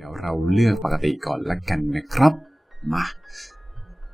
เดี๋ยวเราเลือกปกติก่อนละกันนะครับ มา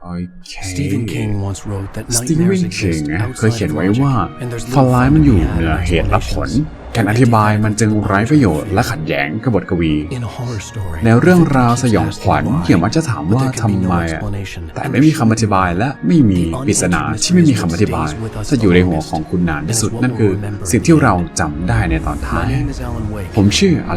โอเค Stephen King once wrote that สตีเวน nightmares คิง exist นะเคย outside เขียน of ไว้ logic, ว่า and there's ฝัน little ร้าย fun มัน to อยู่ be had เหนือ in เหตุและผล explanations. การอธิบายมันจึงไร้ประโยชน์และขัดแย้งกับบทกวี In a horror story, แนวเรื่องราว the ส victim ยอง keeps ขวัญ asking why, เกี่ยวมักจะถาม but ว่า there can be ทำ no ไมอะ explanation. แต่ไม่มีคำอธิบายและไม่มีปริศนาที่ไม่มีคำอธิบาย จะอยู่ในหัวของคุณนานที่สุดนั่นคือ สิ่งที่เราจำได้ในตอนท้า My ย name is Alan Wake. ผมชื่ออ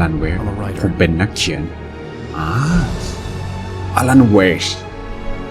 ลันเวก I'm a writer. ผมเป็นนักเขียนอ่าอลันเวก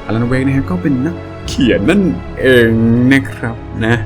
อลันเวกนะครับก็เป็นนักเขียนนั่นเองนะครับนะ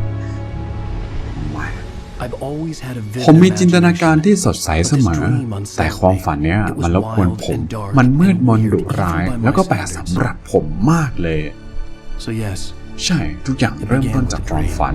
ผมมีจินตนาการ imagination, ที่สดใส but เส this มอ dream แต่ unsettled ความ me. ฝันเนี้ย It was มันรบกวน wild ผม and dark มันมืดมน and ดุ weird ร้าย even by my แล้วก็แปลก standards. สำหรับผมมากเลย So yes, ใช่ทุกอย่างเริ่มต้นจากความฝัน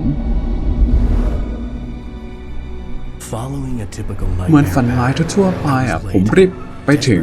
following a typical เหมือน nightmare ฝันร้าย pattern, ทั่วๆไป I was อะ late, ผมรีบ ไปถึง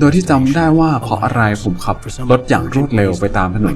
โดยที่จำได้ว่าเพราะอะไรผมขับรถอย่างรวดเร็วไปตามถนน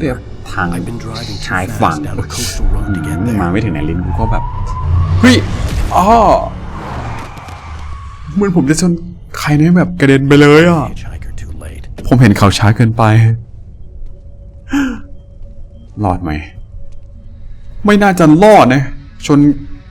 เรียบทางชายฝั่ง down a coastal road to get อืม there. มาไม่ถึงไหนลิ้นกูก็แบบเฮ้ยอ้อเหมือนผมจะชนใครเนี่ยแบบกระเด็นไปเลยอะ ผมเห็นเขาช้าเกินไปรอดไหม ไม่น่าจะรอดนะ ชน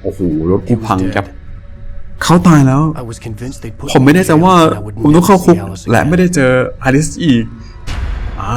โอ้โห รถกูพังครับ เขาตายแล้ว I was convinced they'd put ผมไม่ me แน่ in ใจ jail ว่า and I would ผมต้อง never เข้าคุก see Alice และ again. ไม่ได้เจออลิสอีกอ่า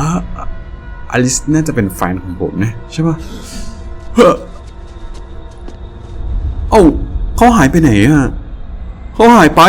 อลิสน่าจะเป็นแฟนของผมนะใช่ปะเฮ้อเอ้าเขาหายไปไหนอะเขาหายไป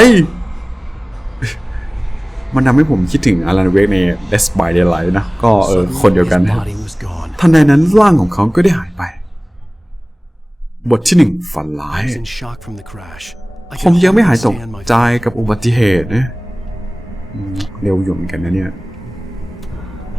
มันทำให้ผมคิดถึงอารันเวกใน Death by Daylight นะ ก็เออคนเดียวกัน His นะ body was gone. ทันใดนั้นร่างของเขาก็ได้หายไป บทที่หนึ่งฝันร้าย I was in shock from the crash. I ผม could ยังไม่หาย hardly ตก stand my ใจ feet. กับอุบัติเหตุนะอืมเร็วอยู่เหมือนกันนะเนี่ย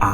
อ่า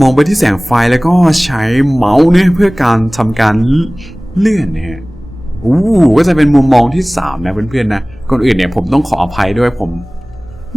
มองไปที่แสงไฟแล้วก็ใช้เมาส์เนี่ยเพื่อการทำการเลื่อนเนี่ยอู้ก็จะเป็นมุมมองที่สามนะเพื่อนๆนะก่อนอื่นเนี่ยผมต้องขออภัยด้วยผม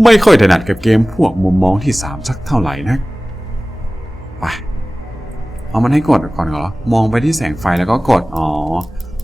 ไม่ค่อยถนัดกับเกมพวกมุมมองที่สามสักเท่าไหร่นะไปเอามันให้กดก่อนเหรอมองไปที่แสงไฟแล้วก็กดอ๋อ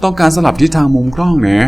ต้องการสลับทิศทางมุมกล้องเนี่ย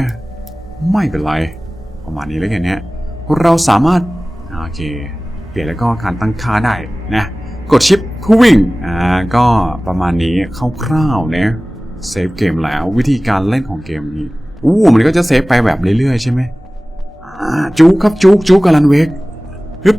ไม่เป็นไร ประมาณนี้แล้วกันเนี่ยเราสามารถโอเคเปลี่ยนแล้วก็การตั้งค่าได้นะกดชิปเพื่อวิ่งอ่าก็ประมาณนี้คร่าวๆเนี่ยเซฟเกมแล้ววิธีการเล่นของเกมนี้อู้มันก็จะเซฟไปแบบเรื่อยๆใช่ไหมอ่าจุกครับจุกจุกกาลันเวกฮึบ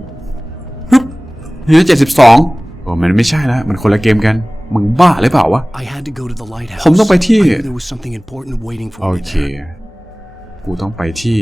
ฮึบเนี่ยเจ็ดสิบสองโอ้มันไม่ใช่แล้วมันคนละเกมกัน มึงบ้าหรือเปล่าวะ I had to go to the lighthouse. ผมต้องไปที่ I knew there was something important waiting for โอ me เค there. กูต้องไปที่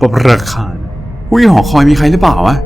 ปราคารอุ้ยหอคอยมีใครหรือเปล่าวะ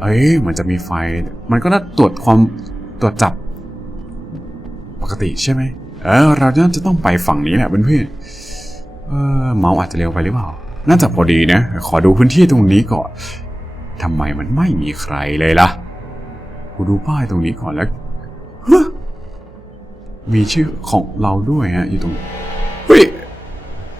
เอ้ยมันจะมีไฟ มันก็น่าตรวจความตรวจจับ ปกติใช่ไหม เออ เราน่าจะต้องไปฝั่งนี้แหละเพื่อนเออเมาส์อาจจะเร็วไปหรือเปล่า น่าจะพอดีนะ ขอดูพื้นที่ตรงนี้ก่อนทำไมมันไม่มีใครเลยล่ะ กูดูป้ายตรงนี้ก่อนแล้ว มีชื่อของเราด้วยฮะอยู่ตรง เฮ้ย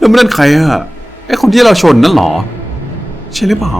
แล้วมันนั่นใครอะไอคนที่เราชนนั่นเหรอ ใช่หรือเปล่า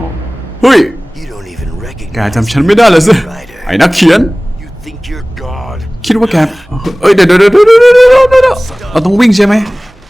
เฮ้ย You don't even แก recognize จำฉันไม่ได้เลยสิไอ้นักเขียน You think you're God? คิดว่าแก เอ้ยเดี๋ยวเดี๋ยวเดี๋ยวเดี๋ยวเดี๋ยวเดี๋ยวเดี๋ยวเราต้องวิ่งใช่ไหม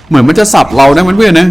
เหมือนมันจะสับเรานะเพื่อนๆนะ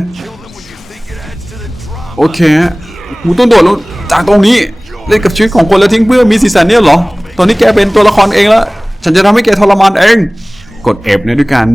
โอเคฮะกูต้องโดดลงจากตรงนี้ เล่นกับชีวิตของคนแล้วทิ้งเพื่อมีสีสันเนี่ยเหรอ ตอนนี้แกเป็นตัวละครเองแล้ว ฉันจะทำให้แกทรมานเอง กดเอฟเนี่ยด้วยการ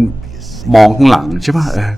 มองข้างหลังใช่ป่ะเออ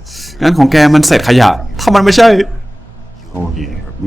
งั้นของแกมันเศษขยะ ถ้ามันไม่ใช่ โอเค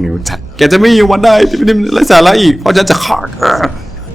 นิ้วจัด แกจะไม่มีวันได้ที่ไม่ได้ไร้สาระอีก เพราะฉันจะฆ่าแก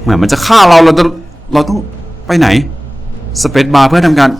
เหมือนมันจะฆ่าเรา เราจะเราต้องไปไหน สเปซบาร์เพื่อทำการ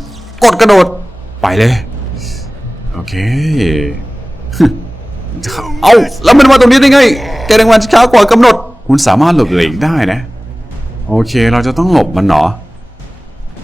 กดกระโดด ไปเลย โอเคจะเข้าเอ้าแล้วมันมาตรงนี้ได้ไง แกแรงวันช้ากว่ากำหนด คุณสามารถหลบหลีกได้นะ โอเค เราจะต้องหลบมันเหรอ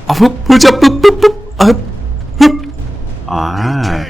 เอาปึ๊บปึ๊บจะปึ๊บปึ๊บปึ๊บเอ๊บปึ๊บ อ่า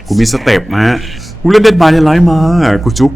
กูมีสเต็ปนะฮะกูเล่นเด็ดบายไลท์มากูจุก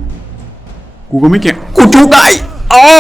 กูก็ไม่เก่งกูจุกได้เอ้า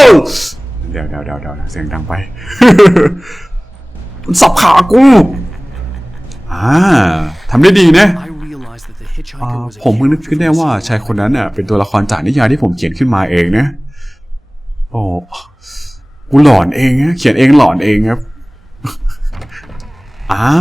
เดี๋ยวเดี๋ยวเดี๋ยวเดี๋ยวเสียงดังไปมันสับขากูอ่าทำได้ดีนะ I realized that the อ่า hitchhiker was a ผมเพิ่งนึก character ขึ้นได้ว่าชายคนนั้นเน่ะเป็นตัวละครจากนิยายที่ผมเขียนขึ้นมาเองนะโอ้กูหลอนเองนะเขียนเองหลอนเองครับ อ่า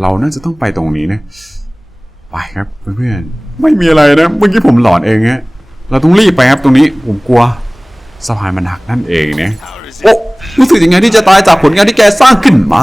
เราน่าจะต้องไปตรงนี้นะ ไปครับเพื่อนๆ ไม่มีอะไรนะ เมื่อกี้ผมหลอนเองฮะ เราต้องรีบไปครับตรงนี้ ผมกลัวสะพานมันหักนั่นเองเนี่ยโอ้รู้สึกยังไงที่จะตายจากผลงานที่แกสร้างขึ้นมา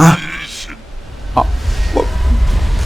อะ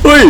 เฮ้ย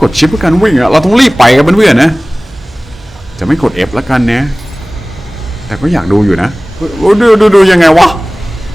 กดชิปเพื่อการวิ่งอะเราต้องรีบไปกันเพื่อนๆนะ จะไม่กด F แล้วกันนะ แต่ก็อยากดูอยู่นะ ดูดูดูยังไงวะ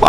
ไป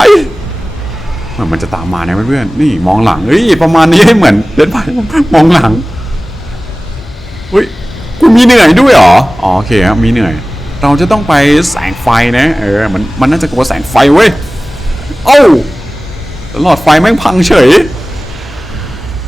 มือนมันจะตามมานะเพื่อนๆนี่มองหลังเฮ้ยประมาณนี้ให้เหมือนเล่นไปมองหลังเฮ้ยคุณมีเหนื่อยด้วยเหรออ๋อโอเคครับมีเหนื่อย เราจะต้องไปแสงไฟนะ เออมันมันน่าจะกลัวแสงไฟเว้ยเอ้าหลอดไฟแม่งพังเฉย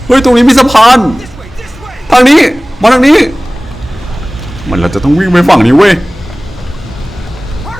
เฮ้ยตรงนี้มีสะพานทางนี้มาทางนี้เหมือนเราจะต้องวิ่งไปฝั่งนี้เว้ย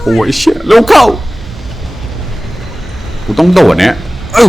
โอ้ยเชี่ยเร็วเข้ากูต้องโดดเนี่ย เอ้า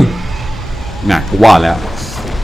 น่ะกูว่าแล้ว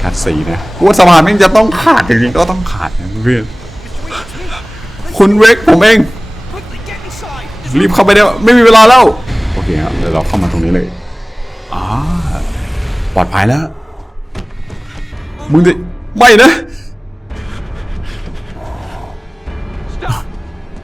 คัดสีนะกูว่าสะพานม่งจะต้องขาดจริงๆก็ต้องขาดนะเพื่อนคุณเวกผมเอง รีบเข้าไปได้ไม่มีเวลาแล้ว โอเคครับเดี๋ยวเราเข้ามาตรงนี้เลยอ่าปลอดภัยแล้ว มึงจะไม่นะ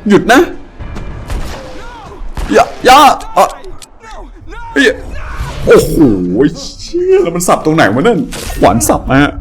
หยุดนะ อย่าอย่าอะเฮ้ย โอ้โหเชี่ยแล้วมันสับตรงไหนวะนั่นขวานสับมาฮะ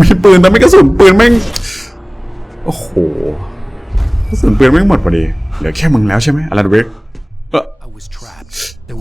มีปืนแต่ไม่กระสุนปืนแม่งโอ้โหกระสุนปืนแม่งหมดพอดีเหลือแค่มึงแล้วใช่ไหมอลันเวก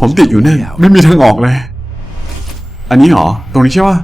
ผมติดอยู่ no นั่นไม่มีทางออกเลย อันนี้เหรอ ตรงนี้ใช่ปะ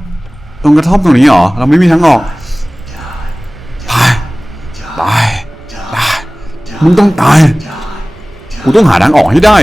ตรงกระท่อมตรงนี้เหรอ เราไม่มีทางออกตายตายตายมึงต้องตายกูต้องหาทางออกให้ได้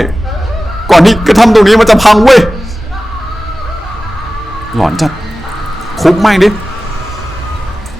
ก่อนที่กระท่อมตรงนี้มันจะพังเว้ย หลอนจัดคุบแม่งดิ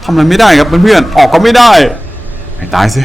ทำอะไรไม่ได้ครับเพื่อนๆออกก็ไม่ได้ให้ตายสิ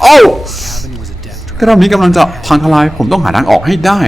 โอ้า Cabin was a death กระท่อมนี้กำลังจะพังทลายผมต้องหาทางออกให้ได้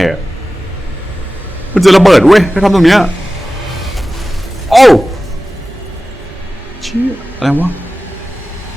มันจะระเบิดเว้ยกระท่อมตรงเนี้ยโอ้ชี่ยอะไรวะ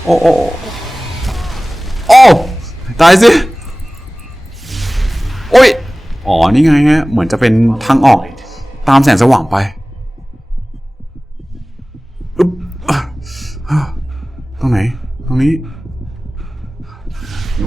โอ้โอ้โอ้โอ้ตายสิโอ้ย อ๋อ นี่ไงฮะ เหมือนจะเป็นทางออกตามแสงสว่างไปอึ๊บตรงไหน ตรงนี้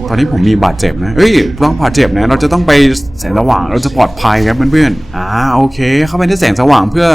ตอนนี้ผมมีบาดเจ็บนะเอ้ยร้องบาดเจ็บนะ เราจะต้องไปแสงสว่าง เราจะปลอดภัยครับเพื่อนๆ อ่า โอเค เข้าไปในแสงสว่างเพื่อ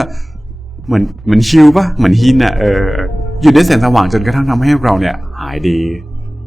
เหมือน เหมือนฮิลปะเหมือนฮินอะเออ อยู่ในแสงสว่างจนกระทั่งทำให้เราเนี่ย หายดี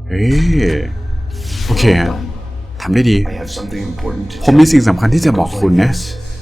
เฮ้ยโอเคฮะ ทำได้ดี I have something important to ผมมีสิ่งสำคัญที่จะบอกคุณนะ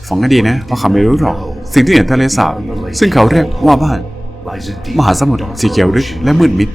ฟังให้ดีนะเพราะเขาไม่รู้หรอก สิ่งที่เห็นทะเลสาบซึ่งเขาเรียกว่าบ้าน lies a deep มหาสมุทรสีเขียวลึกและมืดมิด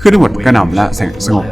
ขึ้นทั้งหมดกระหน่ำและแสงสงบ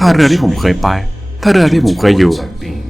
ท่าเรือที่ผมเคยไปท่าเรือที่ผมเคยอยู่ I've been.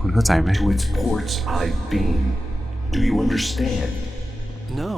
คุณเข้าใจไหม To its ports I've been. Do you understand? No.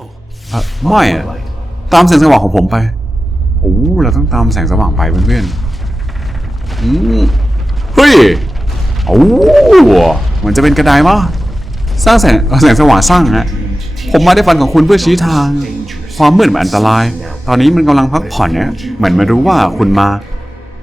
อะไม่อะตามแสงสว่างของผมไปโอ้เราต้องตามแสงสว่างไปเพื่อนๆอืมเฮ้ยโอ้มันจะเป็นกระไดมะสร้างแสงแสงสว่างสร้างฮะผมมาได้ฟันของคุณเพื่อชี้ทาง ความมืดมันอันตราย ตอนนี้มันกำลังพักผ่อนเนี่ยเหมือนมันรู้ว่าคุณมา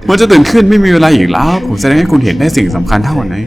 มันจะตื่นขึ้นไม่มีเวลาอีกแล้ว ผมแสดงให้คุณเห็นได้สิ่งสำคัญเท่านั้น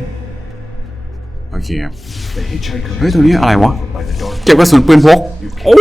โอเคครับ The hitchhiker เฮ้ยตรงนี้อะไรวะ by the dark เก็บกระสุนปืนพก โอ้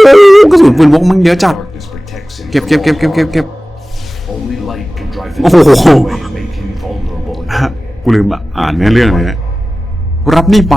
กระสุนปืนพกมันเยอะจัด darkness protects him เก็บเก็บเก็บเก็บเก็บเก็บ Only light can drive the โอ้โห กูลืมอ่านเนื้อเรื่องเลยนะรับนี่ไป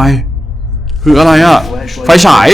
คืออะไรอะไฟฉาย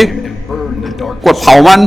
กดเผามัน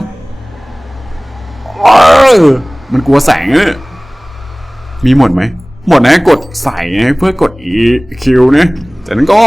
มันกลัวแสงเนี่ยมีหมดไหม หมดนะกดใส่ไงเพื่อกด E Q เนี่ยจากนั้นก็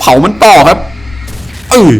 เผามันต่อครับ เออ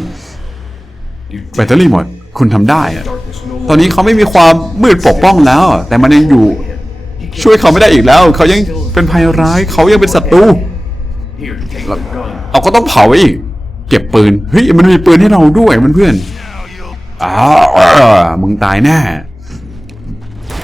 แบตเตอรี่หมด คุณทำได้อะตอนนี้เขาไม่มีความมืดปกป้องแล้ว แต่มันยังอยู่ ช่วยเขาไม่ได้อีกแล้ว เขายังเป็นภัยร้าย เขายังเป็นศัตรูเราก็ต้องเผาไว้อีก เก็บปืน เฮ้ย มันมีปืนให้เราด้วยมันเพื่อนอ้าวเออมึงตายแน่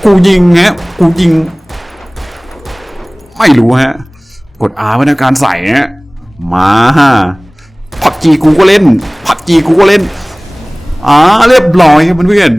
กูยิงแงะกูยิง ไม่รู้ฮะ กด R ไว้ในการใส่ฮะมาฮะผักจีกูก็เล่นผักจีกูก็เล่นอ่าเรียบร้อยครับเพื่อน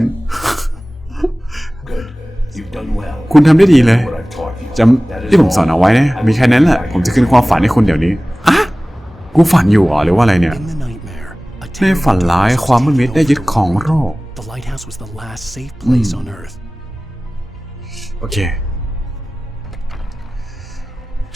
คุณทำได้ดีเลย What I've taught you. จำที่ผมสอนเอาไว้นะมีแค่นั้นแหละผมจะคืนความฝันให้คุณเดี๋ยวนี้อะกูฝันอยู่เหรอหรือว่าอะไรเนี่ย In the nightmare, a ในฝัน terrible ร้าย darkness ความมืดมิดได้ยึดของโรค The lighthouse was the last safe place on Earth. โอเค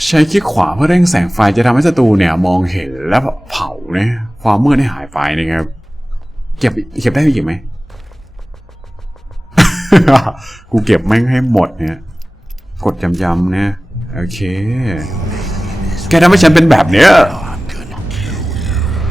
ใช้คลิกขวาเพื่อเร่งแสงไฟจะทำให้ศัตรูเนี่ยมองเห็นและเผาเนี่ยความมืดให้หายไปนะครับ เก็บเก็บได้อีกไหม กูเก็บแม่งให้หมดเนี่ย กดย้ำๆเนะโอเค แกทำให้ฉันเป็นแบบเนี้ย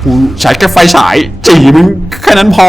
กูใช้แค่ไฟฉายจีมึงแค่นั้นพอ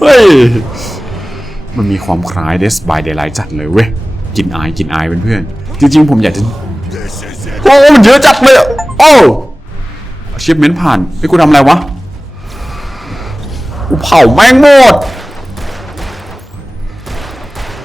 เฮ้ย มันมีความคล้าย Death by Daylight จัดเลยเว้ยกินอายกินอายเพื่อนๆจริงๆ ผมอยากจะโอ้มันเยอะจัดเลยอะโอ้ชิปเมนผ่านไอ้กูทำอะไรวะ กูเผาแม่งหมด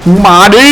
มึงมาดิ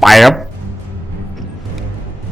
ไปครับ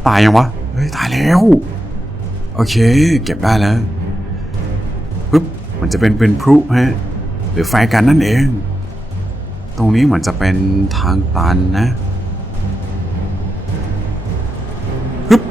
ตายยังวะ เฮ้ย ตายแล้ว โอเค เก็บได้แล้วปึ๊บมันจะเป็นเป็นพลุฮะ หรือไฟกันนั่นเอง ตรงนี้เหมือนจะเป็นทางตันนะฮึบ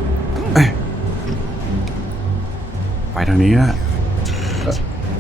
เอ้ยไปทางนี้ละ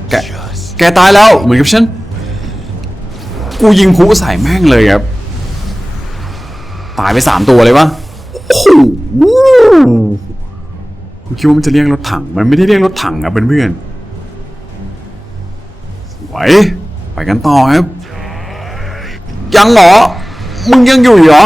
แก แกตายแล้ว เหมือนกับฉัน กูยิงพลุใส่แม่งเลยครับ ตายไปสามตัวเลยวะโอ้โหกูคิดว่ามันจะเรียกรถถัง มันไม่ได้เรียกรถถังครับเพื่อนๆสวยไปกันต่อครับ ยังเหรอ มึงยังอยู่เหรอ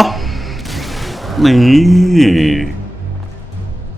นี่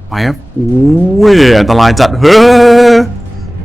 ไปครับอุ้ยอันตรายจัด เฮ้ย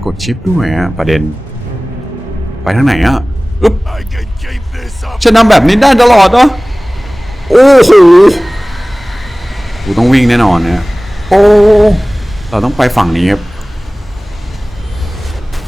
กดชิปด้วยอะประเด็น ไปทางไหนอะอึ๊บฉันทำแบบนี้ได้ตลอดเนาะโอ้โหกูต้องวิ่งแน่นอนเนี่ยโอ้เราต้องไปฝั่งนี้ครับ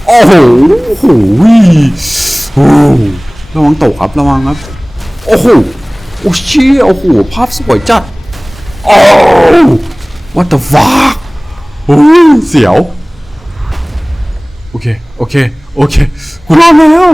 โอ้โหโอ้โหโอ้ระวังตกครับระวังครับ โอ้โหโอ้เชี่ยโอ้โหภาพสวยจัดโอ้ what the fuck โอ้ยเสียว โอเค โอเค โอเค กูรอดแล้ว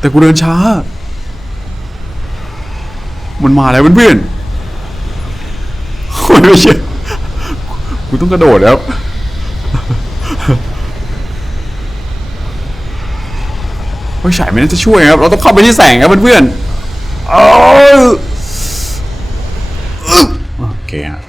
แต่กูเดินช้า มันมาแล้วเพื่อนๆโอ้ยไม่เชื่อกูต้องกระโดดแล้วไฟฉายไม่น่าจะช่วยครับ เราต้องเข้าไปที่แสงครับเพื่อนๆเอาโอเคฮะ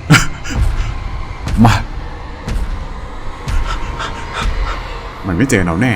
มา มันไม่เจอเราแน่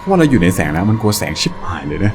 เพราะว่าเราอยู่ในแสงแล้วมันกลัวแสงชิบหายเลยนะ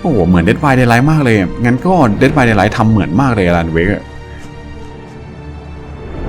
โอ้โหเหมือนเด d ไ y เด y l i g h t มากเลย งั้นก็เด d ไ y เด y l i g h t ทำเหมือนมากเลยลันเวกอะ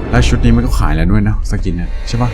แล้วชุดนี้มันก็ขายแล้วด้วยนะสกินเนี่ยใช่ปะ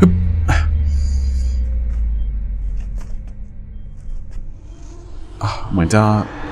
ฮึบอะเหมือนจะ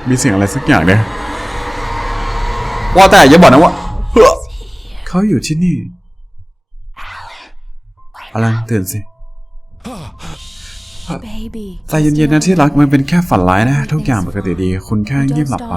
มีเสียงอะไรสักอย่างเนี่ยว่าแต่อย่าบอกนะว่า เฮ้อเขาอยู่ที่นี่อะไรตื่นสิ Baby. ใจเย็นๆนะที่รักมันเป็นแค่ฝันร้ายนะ ทุกอย่างปกติดี คุณแค่เงียบหลับไป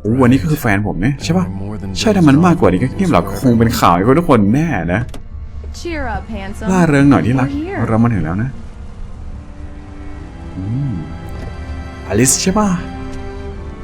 โอ้วันนี้ก็คือแฟนผมเนี่ยใช่ปะใช่ถ้ามันมากกว่านี้ก็เงียบหลับคงเป็นข่าวให้คนทุกคนแน่นะ Cheer up, handsome. ล่าเริงหน่อยที่รัก We're here. เรามาถึงแล้วนะอืมอลิสใช่ปะ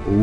โอ้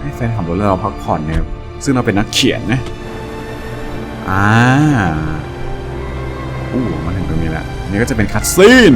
ให้แฟนขับรถแล้วเราพักผ่อนเนี่ยซึ่งเราเป็นนักเขียนนะ อ่าอู้มาถึงตรงนี้แล้วนี่ก็จะเป็นคัตซีน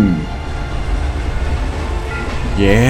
เย้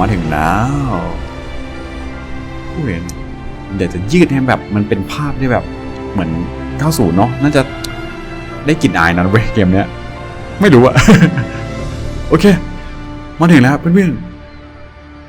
มาถึงแล้วผู้เห็นเดี๋ยวจะยืดให้แบบมันเป็นภาพที่แบบเหมือน 90 เนาะน่าจะได้กลิ่นอายนะเว้ยเกมเนี้ย ไม่รู้อะโอเค มาถึงแล้วเพื่อน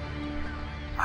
ๆไป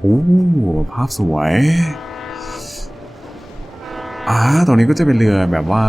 โอ้ภาพสวย อ่าตรงนี้ก็จะเป็นเรือแบบว่า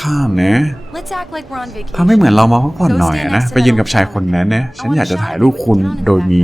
ข้ามนะ Let's act like we're on vacation. ทำให้เหมือนเรามาพักผ่อนหน่อยอะนะ ไปยืนกับชายคนนั้นนะ ฉันอยากจะถ่ายรูปคุณโดยมี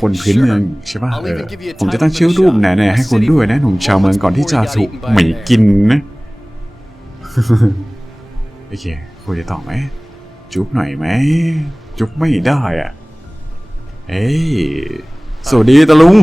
คนพื้นเมืองใช่ป่ะเออผมจะตั้งชื่อรูปแน่ๆให้คุณด้วยนะหนุ่มชาวเมืองก่อนที่จะถูกหมีกินนะโอเคคุยจะต่อไหมจุ๊บหน่อยไหมจุ๊บไม่ได้อะเอ้ย สวัสดีตะลุง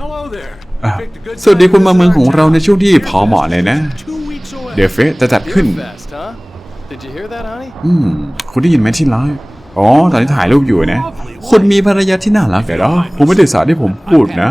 Hello there. อะ Picked a good สวัสดี time คุณ to มาเมือง start ของเราใน town. ช่วงที่พอเหมาะเลยนะ Two weeks away. เดฟเฟสจะจัดขึ้น Beer fest, huh? Did you hear that, honey? อืม คุณได้ยินไหมที่รักอ๋อ ตอนนี้ถ่ายรูปอยู่นะ คุณมีภรรยาที่น่ารักแต่ละผมไม่ได้สาที่ผมพูดนะ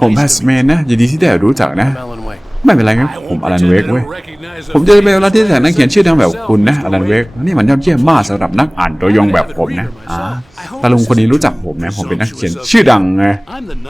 ผมแพสเมนนะ ยินดีที่ได้รู้จักนะ Alan Wake. ไม่เป็นไรครับผมอลันเวกเว้ย ผมจะเป็นเวลาที่แต่นักเขียนชื่อดังแบบคุณนะอลันเวกนี่มันยอดเยี่ยมมากสำหรับนักอ่านตัวยงแบบผมนะอ่าตาลุงคนนี้รู้จักผมนะผมเป็นนักเขียนชื่อดังไง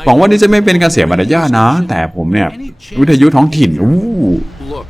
หวังว่านี่จะไม่เป็นการเสียมารยาทนะ แต่ผมเนี่ยวิทยุท้องถิ่นอู้ Look,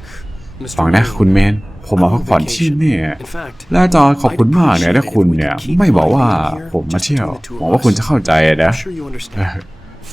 Mr. ฟังนะ Wake, คุณแมนผมมาพักผ่อนที่นี่ In fact, และจะขอบคุณมากเนี่ยถ้าคุณเนี่ยไม่บอกว่าผมมาเที่ยวหวังว่าคุณจะเข้าใจนะ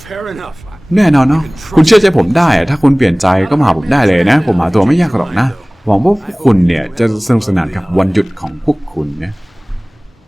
I'm sure you understand. Fair enough. แน่นอนเนาะคุณเชื่อใจผมได้ ถ้าคุณเปลี่ยนใจก็มาหาผมได้เลยนะ ผมหาตัวไม่ยากหรอกนะ หวังว่าพวกคุณเนี่ยจะสนุกสนานกับวันหยุดของพวกคุณนะ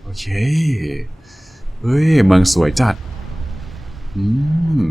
โอเค เฮ้ย เมืองสวยจัด อืม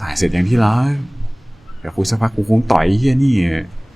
ถ่ายเสร็จอย่างที่รักแต่คุยสักพักกูคงต่อยไอ้เฮียนี่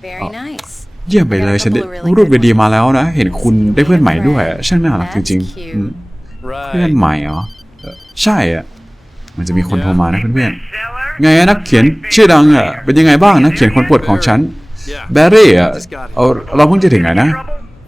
Very nice. เยี่ยมไปเลยฉันได้รูปดีๆมาแล้วนะ เห็นคุณได้เพื่อนใหม่ด้วย ช่างน่ารักจริงๆอืมเพื่อน Right. ใหม่เหรอเออใช่อะ มันจะมีคนโทรมานะเพื่อนๆ ไงนักเขียนชื่อดังอะ เป็นยังไงบ้างนักเขียนคนโปรดของฉัน Yeah. แบร์รี่อะเอาเราเพิ่งจะถึงไหนนะ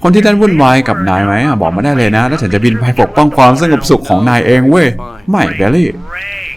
คนที่นั่นวุ่นวายกับนายไหมอะบอกมาได้เลยนะ แล้วฉันจะบินไปปกป้องความสงบสุขของนายเองเว้ย ไม่แบร์รี่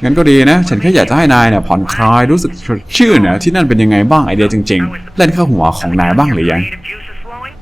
งั้นก็ดีนะ ฉันแค่อยากจะให้นายเนี่ยผ่อนคลาย รู้สึกสดชื่นนะที่นั่นเป็นยังไงบ้างไอเดียจริง ๆ เล่นเข้าหัวของนายบ้างหรือยัง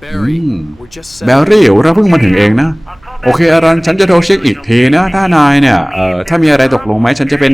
Barry, Mm. we're just แบ setting รี่เราเพิ่งมาถึงเองนะ โอเคอารันฉันจะโทรเช็คอีกทีนะ ถ้านายเนี่ยเอ่อถ้ามีอะไรตกลงไหมฉันจะเป็น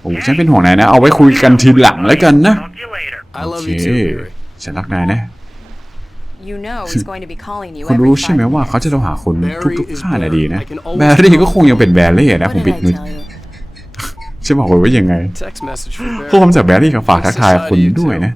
โอ้ฉันเป็นห่วงนายนะ เอาไว้คุยกันทีหลังแล้วกันนะ I โอ love เค you too, Barry. ฉันรักนายนะ You know he's going to be calling you คุณ every รู้ใช่ไหม five ว่าเขาจะโทรหาคุณ Barry ทุก is ๆห้านาทีนะ Barry. I can always แบรี่ก็คงยังเป็นแบรี่ minutes. นะผม What ปิด did I มือ tell you? จะบอกไว้ยังไง Text message from พวกผม Barry. จากแบรี่กับฝากทักทายคุณด้วยนะ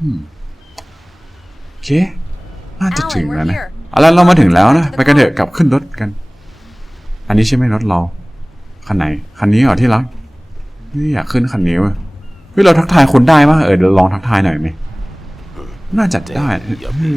อืมโอเค น่าจะถึงแล้วนะ เอาล่ะเรามาถึงแล้วนะไปกันเถอะกลับขึ้นรถกัน อันนี้ใช่ไหมรถเราคันไหนคันนี้เหรอที่รักนี่อยากขึ้นคันนี้เว้ยเฮ้ยเราทักทายคนได้ปะเออเดี๋ยวลองทักทายหน่อยไหมน่าจะได้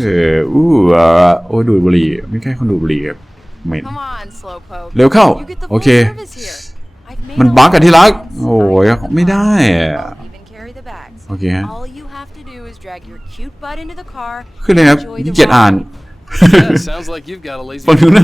เอออู้อะโอ้ยดูดบุหรี่ไม่ใช่คนดูดบุหรี่ครับเหม็น Come on, slowpoke. เร็วเข้า You get the โอ full เค service here. I've made มัน all บั๊ก the กันที่รัก arrangements. โอ้ยไม่ได้อะ I'll even carry the bags. โอเคฮะ All you have to do is drag your cute butt into the car. ขึ้นเลยครับ enjoy ขี้ the เกียจอ่าน Yeah, sounds like you've got a lazy ฟังดูนะ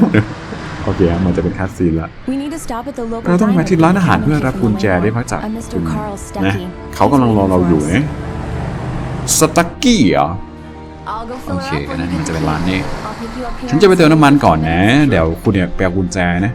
โอเคฮะมันจะเป็นคัสซีนละ We need to stop at the local เราต้อง diner มาที่ร้านอาหาร to เพื่อ get รับกุญแจได้พักจาก a คุ Mr. ณ Carl นะ Stuckey. เขากำลังรอเราอยู่นะสตักกี้เหรอ I'll go โอ fill เค her up อัน when นั้น you มัน get จะ to เป็น the ร้านนี้ I'll pick you up here ฉันจะไปเติมน้ำมันก่อนนะ เดี๋ยวคุณเนี่ยแปลกุญแจนะ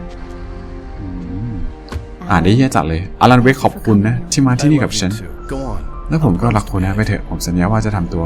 อ่านได้แย่จัดเลยอลันเวกขอบคุณนะ ที่มาที่ I นี่ love กับ you ฉัน too. Go on. แล้วผมก็รักคุณนะไปเถอะผมสัญญาว่าจะทำตัว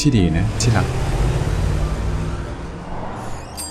ที่ดีนะที่รัก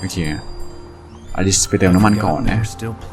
โอเคอลิสไปเติมน้ำมันก่อนนะ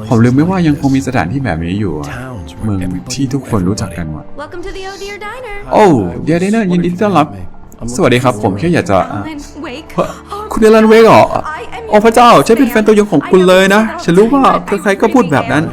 ผมลืมไม่ว่ายังคงมีสถานที่แบบนี้อยู่อะเมืองที่ทุกคนรู้จักกันหมด Welcome to the Oh Dear Diner. โอ้เดียร์ไดเนอร์ยินดีต้อนรับ สวัสดีครับ ผมแค่อยากจะอะ Alan Wake. คุณเอลันเวกเหรอ I am โอ้พระเจ้า ฉันเป็นแฟนตัวยงของคุณเลยนะ ฉันรู้ว่าใครๆก็พูดแบบนั้น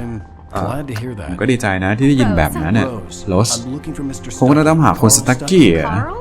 I'm glad to hear ผม that. ก็ดีใจนะที่ได้ยินแบบนั้นเนี่ย Rose, โรส I'm looking for Mr. ผมก็ต้องตามหาคนสตักกี้อะ Carl?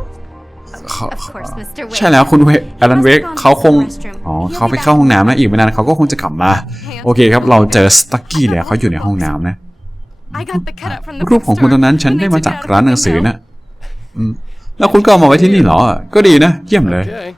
เขา Of course, Mr. Wake. ใช่แล้วคุณเวอลันเวกเขาคง อ๋อเขาไปเข้าห้องน้ำนะอีกไม่นานเขาก็คงจะกลับมา โอเคครับ เราเจอสตักกี้แล้วเขาอยู่ในห้องน้ำนะ I got the cut up from the รูปของคุณตอนนั้นฉันได้มาจากร้านหนังสือนะอืมแล้วคุณก็เอามาไว้ที่นี่เหรอ ก็ดีนะ เยี่ยมเลย Okay.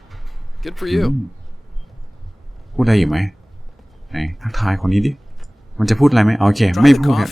Good for you. พูดอะไรอีกไหมไหนทักทายคนนี้ดิ มันจะพูดอะไรไหมโอเค ไม่พูดครับ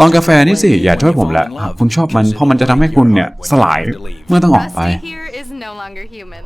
ลองกาแฟนี่สิ อย่าโทษผมละหากคุณชอบมันเพราะมันจะทำให้คุณเนี่ยสลายเมื่อต้องออกไป Rusty here is no longer human.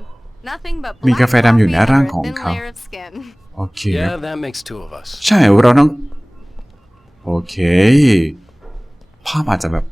Nothing but มี black กาแฟดำอยู่ใน coffee ร่าง over a ของ thin เขา layer of skin. โอเคครับ Yeah, that makes two of us. ใช่เราต้อง โอเค ภาพอาจจะแบบ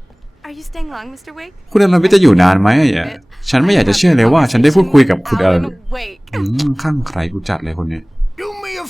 Are you staying long, Mr. Wake? คุณอลันวิทย์จะอยู่นานไหมอะฉันไม่อยากจะเชื่อเลยว่า ฉันได้พูดคุยกับคุณอลัน Alan Wake. อืมข้างใครกูจัดเลยคนนี้ Do me a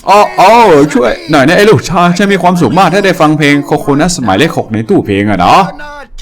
อ๋ออ๋อช่วย หน่อยนะไอ้ลูกชายฉันมีความสุขมากถ้าได้ฟังเพลงโคโคนัสหมายเลขหกในตู้เพลงอะเนาะ not.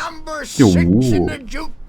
Number อยู่ six in the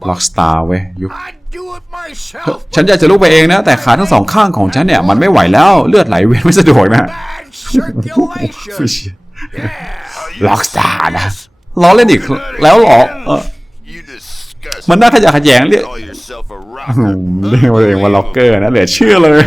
ล็อก jukebox. สตาร์เว้ยยุค I'd do it myself. ฉันอยากจะลุกไปเองนะ แต่ขาทั้งสองข้างของฉันเนี่ย มันไม่ไหวแล้วเลือดไหลเวียนไม่สะดวกนะ Bad circulation. Yeah. ล็อกสตาร์นะล้อเล่นอีกแล้วเหรอเออ You disgust. มันน่าขยะแขยงเรียก Call yourself a อื rocker. มเรียกว่าตัวเองว่าล็อกเกอร์นะเหลือเชื่อเลย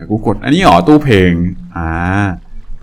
แต่กูกดอันนี้เหรอตู้เพลง อ่า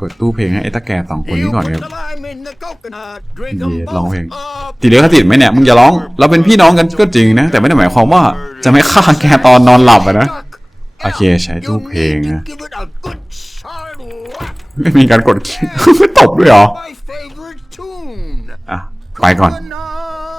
กดตู้เพลงให้ไอ้ตาแก่สองคนนี้ก่อนครับ the lime in the coconut. Drink เดียวร้องเพลงติดเลี้ยงติดไหมเนี่ยมึงอย่าร้อง เราเป็นพี่น้องกันก็จริงนะ แต่ไม่ได้หมายความว่าจะไม่ฆ่าแกตอนนอนหลับอะนะ โอเคใช้ตู้เพลงนะ ไม่มีการกดไม่ตบด้วยหรอ อะ ไปก่อน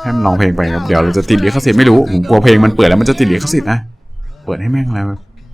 ให้มันร้องเพลงไปครับ เดี๋ยวเราจะติดเลิขสิทธิ์ไม่รู้ ผมกลัวเพลงมันเปิดแล้วมันจะติดเลิขสิทธิ์นะ เปิดให้แม่งแล้ว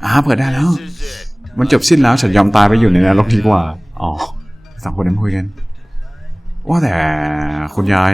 อ่าเปิดได้แล้ว มันจบสิ้นแล้วฉันยอมตายไปอยู่ในนรกดีกว่า อ๋อสองคนนั้นคุยกัน ว่าแต่คุณยาย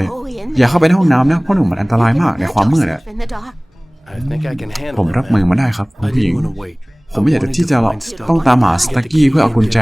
อย่าเข้าไปในห้องน้ำนะเพราะหนุ่มมันอันตรายมากในความมืดอะผมรับมือมาได้ครับคุณผู้หญิง ผมไม่อยากจะที่จะต้องตามหาสตักกี้เพื่อเอากุญแจ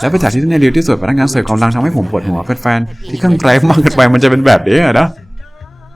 และไปจากที่นั่นเร็วที่สุดพนักงานเสิร์ฟกำลังทำให้ผมปวดหัวแฟนๆที่ข้างไกลมากเกินไปมันจะเป็นแบบนี้อะนะ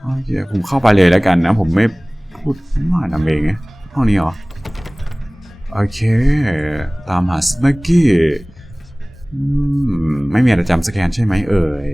โอเคผมเข้าไปเลยแล้วกันนะ ผมไม่พูดมากนำเองห้องนี้เหรอ โอเค ตามหาสตักกี้อืมไม่มีอะไรจำสแกนใช่ไหมเอ่ย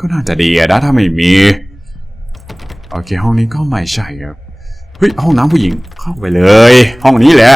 ก็น่าจะดีอะนะถ้าไม่มี โอเค ห้องนี้ก็ไม่ใช่ครับ เฮ้ย ห้องน้ำผู้หญิงเข้าไปเลย ห้องนี้แหละ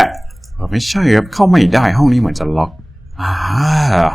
เออไม่ใช่ครับ เข้าไม่ได้ห้องนี้เหมือนจะล็อกอ่า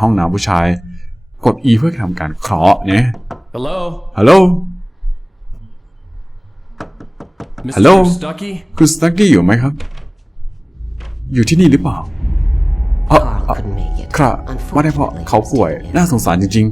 ห้องน้ำผู้ชาย กด E เพื่อทำการเคาะเนี่ย Hello? ฮัลโหล Mr. Hello? Stucky? คุณสตักกี้อยู่ไหมครับ อยู่ที่นี่หรือเปล่าเออ Carl เอ่อ couldn't make it. ครับไม่ได้เพราะเขาป่วยน่าสงสารจริง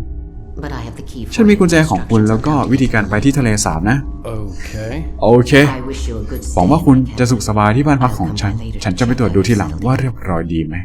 But I have the key ๆ for ฉันมีกุญแจ you. ของคุณแล้วก็วิธีการไปที่ทะเลสาบนะ Okay. โอเค I wish you a good หวังว่า stay คุณ in จะสุข Canada. สบายที่บ้านพักของฉัน ฉันจะไปตรวจดูทีหลังว่าเรียบร้อยดีไหม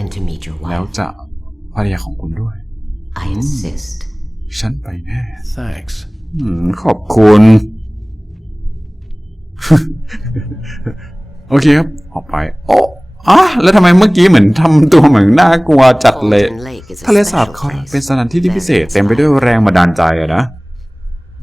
And to meet your แล้ว wife. จะภรรยาของคุณด้วย I insist. ฉันไปแน่ Thanks. อืมขอบคุณ โอเคครับออกไป โอ้ อะแล้วทำไมเมื่อกี้เหมือนทำตัวเหมือนน่ากลัวจัดเลย Fulton Lake is a ทะเลสาบ special เขา place. เป็นสถานที่ที่พิเศษ Very เต็มไปด้วยแรงบันดาลใจอะนะ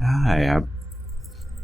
ได้ครับ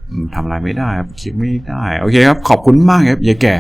อืมทำอะไรไม่ได้ครับคิดไม่ได้ โอเคครับ ขอบคุณมากครับยายแก่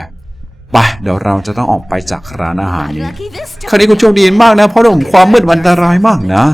ไปเดี๋ยวเราจะต้องออกไปจากร้านอาหาร Got นี้ lucky this คราว time. นี้คุณโชคดีมากนะ เพราะเรื่องของความมืดมันอันตรายมากนะ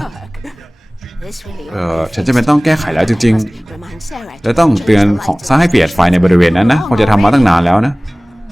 This really เออฉันจะเป็นต้องแก้ไขแล้วจริงๆ remind Sarah. และต้องเตือนของซะให้เปลี่ยนไฟในบริเวณนั้นนะคงจะทำมาตั้งนานแล้วนะ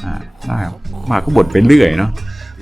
อ่าได้ครับ มาก็บ่นไปเรื่อยเนาะ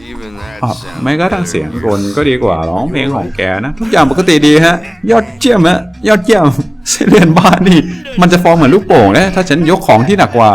Even that อะ sounds ไม่ก็ตั้ง better เสียง than กลก็ดีกว่าร้องเพลงของแกนะ ทุกอย่างปกติดีฮะ ยอดเยี่ยมฮะยอดเยี่ยมเส้นเลือนบ้านนี่ มันจะฟองเหมือนลูกโป่งนะถ้าฉันยกของที่หนักกว่า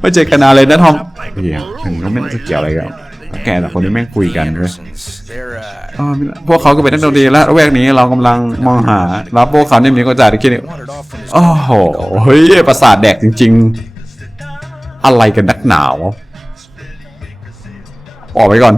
ไม่เจอกันนานเลยนะทอมเฮียฉันก็ไม่จะเกี่ยวอะไรกับแกแต่คนนี้แม่งคุยกันเลย They're, uh, อ๋อพวกเขาก็เป็นนักดนตรีและระแวกนี้เรากำลังมองหารับพวกเขาเนี่ยมีก็จ่ายได้แค่นี้ wandered off from his โอ้โหเฮ้ยประสาทแดกจริง ๆ อะไรกันนักหนาวะ ออกไปก่อน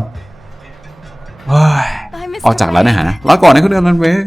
เฮ้ย Bye, Mr. ออกจากร้านอาหาร Wake. นะรอก่อนนะคุณเดินรันเวย์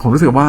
ผมรู้สึกว่า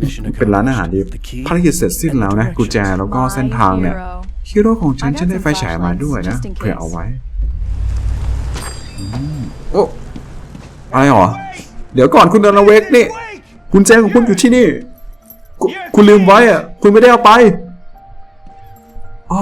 mission เป็นร้านอาหารที่ The key ภารกิจเสร็จสิ้นแล้วนะกุญแจแล้วก็เส้นทางเนี่ย My hero. ฮีโร่ของฉันฉันได้ไฟฉายมาด้วยนะ Just in case เผื่อเอาไว้อืมโอ้อะไรหรอ เดี๋ยวก่อนคุณเดินรันเวย์นี่กุญแจของคุณอยู่ที่นี่คุคุณลืมไว้อะคุณไม่ได้เอาไปอ๋อ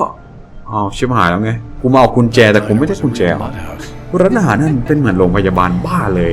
อ้าวชิบหายแล้วไง กูมาเอากุญแจแต่ผมไม่ได้กุญแจเหรอ Mudhouse. ร้านอาหารนั่นเป็นเหมือนโรงพยาบาลบ้าเลย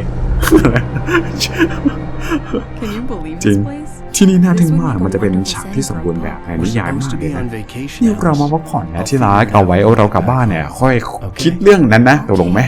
Can you believe จริง this place? ที่นี่น่าทึ่งมากมันจะเป็นฉากที่สมบูรณ์แบบในนิยาย Supposed มาก to เลย be นะ on vacation. นี่เรามาพักผ่อนนะที่รักเอาไว้เอาเรากลับบ้านเนี่ย ค่อยคิดเรื่องนั้นนะตกลงไหม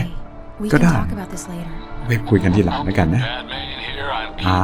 We Go can down. talk about this later. ไปคุยกันทีหลังแล้วกันนะอ่า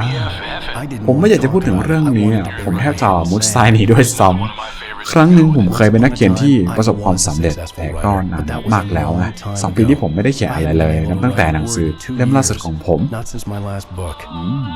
I didn't ผมไม่อยากจะพูดถึงเรื่องนี้อะผมแทบจะมุดทรายหนีด้วยซ้ำ ครั้งหนึ่งผมเคยเป็นนักเขียนที่ประสบความสำเร็จแต่ก็นานมากแล้วนะสองปีที่ผมไม่ได้เขียนอะไรเลยนับตั้งแต่หนังสือเล่มล่าสุดของผม Not since my last book. อืม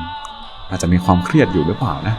อาจจะมีความเครียดอยู่หรือเปล่านะ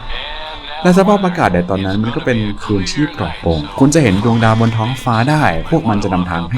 และสภาพอากาศในตอนนั้นมันก็เป็นคืนที่ปลอดโปร่งคุณจะเห็นดวงดาวบนท้องฟ้าได้ พวกมันจะนำทางให้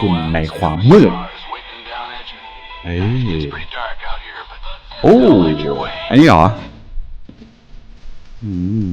คุณในความมืดเฮ้ยโอ้อันนี้เหรอ อืม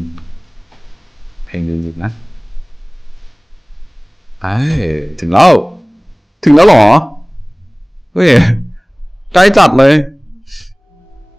เพลงดึกๆนะไอ้ยถึงแล้ว ถึงแล้วเหรอ เฮ้ยใกล้จัดเลย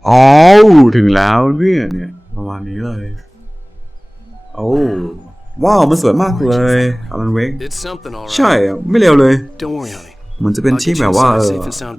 อ๋อถึงแล้วเนี่ยเนี่ยประมาณนี้เลยโอ้ว้าวมันสวยมากเลยอลันเวก It's something, all right. ใช่อะไม่เร็วเลย Don't worry, honey. เหมือนจะเป็นที่แบบว่าเออ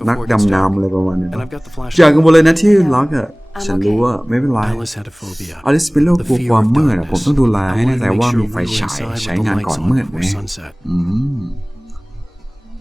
นักดำน้ำอะไรประมาณนี้ And I've got the อย่า flashlight. กังวลเลยนะที่รักอะ ฉันรู้ว่าไม่เป็นไร Alice had a phobia. อลิสเป็นโรคกลัวความมืดอะผมต้องดูแลให้แน่ใจว่ามีไฟฉายใช้งานก่อนมืดไหม sunset. อืม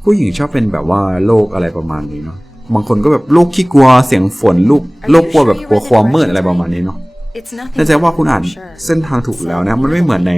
ผู้หญิงชอบเป็นแบบว่าโรคอะไรประมาณนี้เนาะบางคนก็แบบโรคขี้กลัวเสียงฝนลูกโรคกลัวแบบกลัวความมืดอะไรประมาณนี้เนาะ It's nothing. แน่ใจว่าคุณอ่าน for sure. เส้นทางถูกแล้วนะ มันไม่เหมือนใน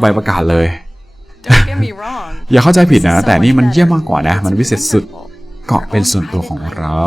ใบประกาศเลย Don't get me wrong. อย่าเข้าใจผิด This นะ is so แต่นี่มัน much เยี่ยม better. มากกว่านะ มัน It's วิเศษสุด wonderful. เกาะเป็นส่วนตัวของเรา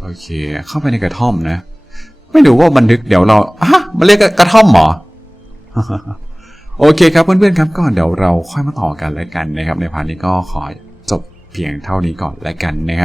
โอเค เข้าไปในกระท่อมนะ ไม่รู้ว่าบันทึกเดี๋ยวเราฮะมันเรียกกระท่อมหรอโอเคครับเพื่อนๆครับก่อนเดี๋ยวเราค่อยมาต่อกันแล้วกันนะครับ ในพาร์ทนี้ก็ขอจบเพียงเท่านี้ก่อนแล้วกันนะครับ